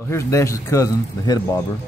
Well, here's Dash's cousin, the head bobber.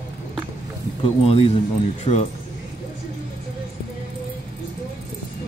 You put one of these on your truck.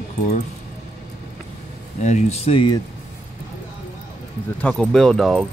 Of course. As you see, it is a Taco Bell dog.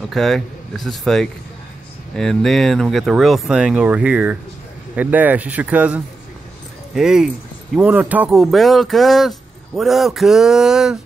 Okay, this is fake. And then we got the real thing over here. Hey Dash, it's your cousin? Hey, you want a Taco Bell, cuz? What up, cuz?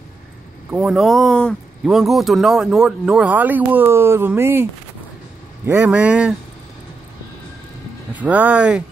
Going on? You want to go to North, North, North Hollywood with me? Yeah, man. That's right.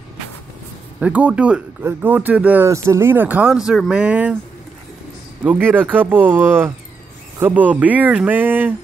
Let's go to let's go to the Selena concert, man. Go get a couple of uh, couple of beers, man.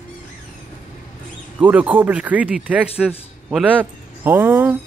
Go to Corpus Christi, Texas. What up, home?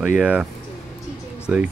Oh yeah. See.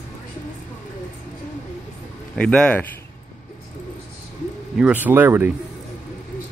Hey Dash. You're a celebrity.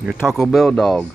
You're a Taco Bell dog.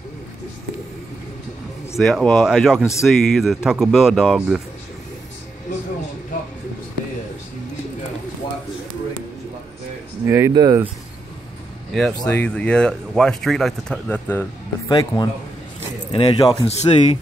See, well, as y'all can see, the Taco Bell dog. The, Look on top of his head. He's got a white streak like that. yeah, he does. Yep. See, the, yeah, white streak like the t- that the the fake one, and as y'all can see,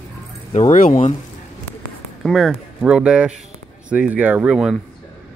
the real one. Come here, real Dash. See, he's got a real one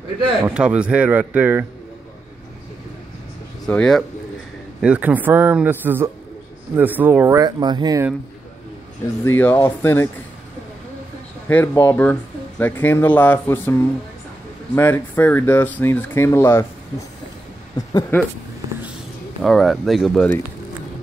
Hey, on top of his head right there. So, yep, it's confirmed. This is this little rat in my hand is the uh, authentic head bobber that came to life with some magic fairy dust, and he just came to life. All right, there you go, buddy.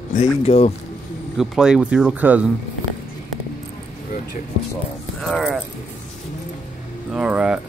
There you go. Go play with your little cousin. Go check my. All right. All right.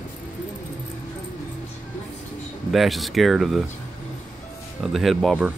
Dash is scared of the of the head bobber,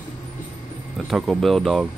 the Taco Bell dog.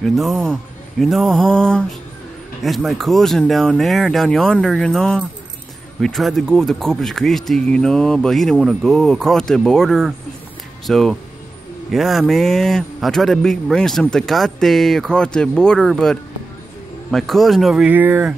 You know, you know, Holmes. That's my cousin down there, down yonder. You know, we tried to go to Corpus Christi, you know, but he didn't want to go across the border. So, yeah, man, I tried to be, bring some Tecate across the border, but my cousin over here,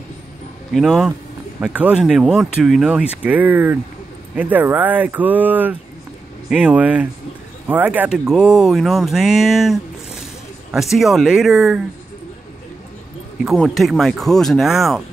you know, my cousin didn't want to, you know, he's scared. Ain't that right, cuz? Anyway, well, I got to go, you know what I'm saying? I see y'all later. You gonna take my cousin out.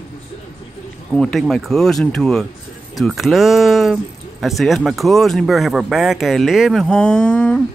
Gonna take my cousin to a to a club. I say that's my cousin, you better have her back at 11 home.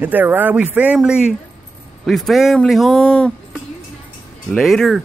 Ain't that right? We family. We family home. Later.